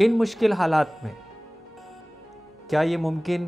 इन मुश्किल हालात में, क्या ये मुमकिन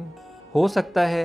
हो सकता है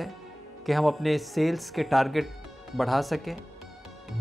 कि हम अपने सेल्स के टारगेट बढ़ा सकें?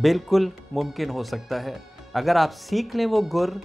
बिल्कुल मुमकिन हो सकता है। अगर आप सीख लें वो गुर,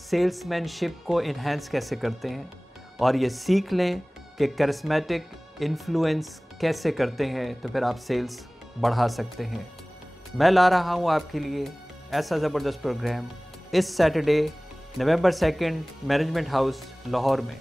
सेल्समैनशिप को इन्हेंस कैसे करते हैं, और ये सीख लें कि करिस्मेटिक इन्फ्लुएंस कैसे करते हैं तो फिर आप सेल्स बढ़ा सकते हैं। मैं ला रहा हूँ आपके लिए ऐसा ज़बरदस्त प्रोग्राम इस Saturday November second management house Lahore में।